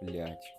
Блять.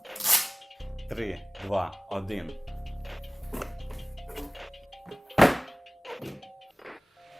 Три, два, один.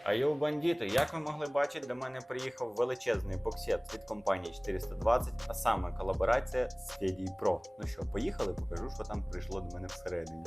А йоу, бандити, як ви могли бачити, до мене приїхав величезний боксет від компанії 420, а саме колаборація з Федій Pro. Ну що, поїхали, покажу, що там прийшло до мене всередині.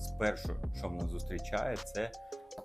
Спершу, що мене зустрічає, це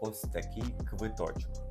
ось такий квиточок.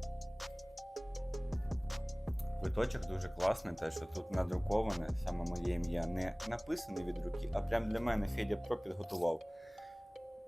Квиточок дуже класний, те, що тут надруковане саме моє ім'я не написане від руки, а прям для мене Федя Про підготував.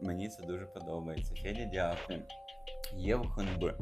Мені це дуже подобається. Федя, дякую. Євген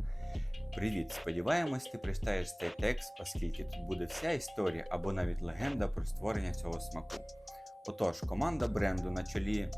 Привіт! Сподіваємось, ти прочитаєш цей текст, оскільки тут буде вся історія або навіть легенда про створення цього смаку. Отож, команда бренду на чолі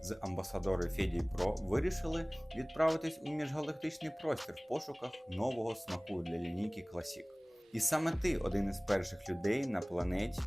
з амбасадором Феді Про вирішили відправитись у міжгалактичний простір в пошуках нового смаку для лінійки Classic. І саме ти один із перших людей на планеті,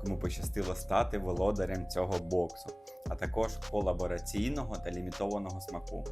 кому пощастило стати володарем цього боксу, а також колабораційного та лімітованого смаку.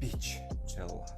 Піч Джелато.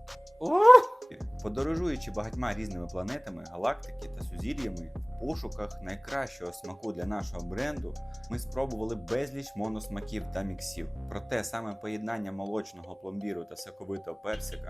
Подорожуючи багатьма різними планетами, галактики та сузір'ями в пошуках найкращого смаку для нашого бренду, ми спробували безліч моносмаків та міксів. Проте саме поєднання молочного пломбіру та соковитого персика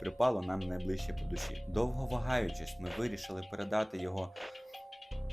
припало нам найближче по душі. Довго вагаючись, ми вирішили передати його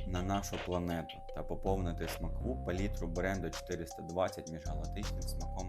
на нашу планету та поповнити смакову палітру бренду 420 міжгалактичним смаком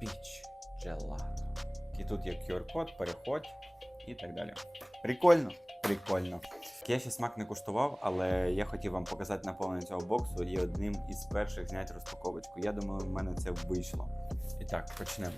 Піч Джелато. І тут є QR-код, переходь і так далі. Прикольно, прикольно. Я ще смак не куштував, але я хотів вам показати наповнення цього боксу і одним із перших зняти розпаковочку. Я думаю, в мене це вийшло. І так, почнемо.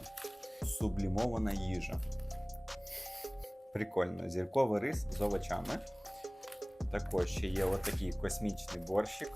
Сублімована їжа. Прикольно. Зірковий рис з овочами. Також ще є отакий космічний борщик.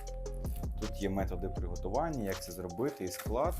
Тут є методи приготування, як це зробити, і склад.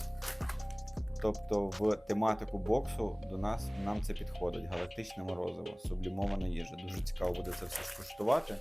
Тобто в тематику боксу до нас нам це підходить. Галактичне морозиво, сублімована їжа. Дуже цікаво буде це все скуштувати.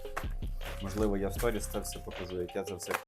Можливо, я в сторіс це все покажу, як я це все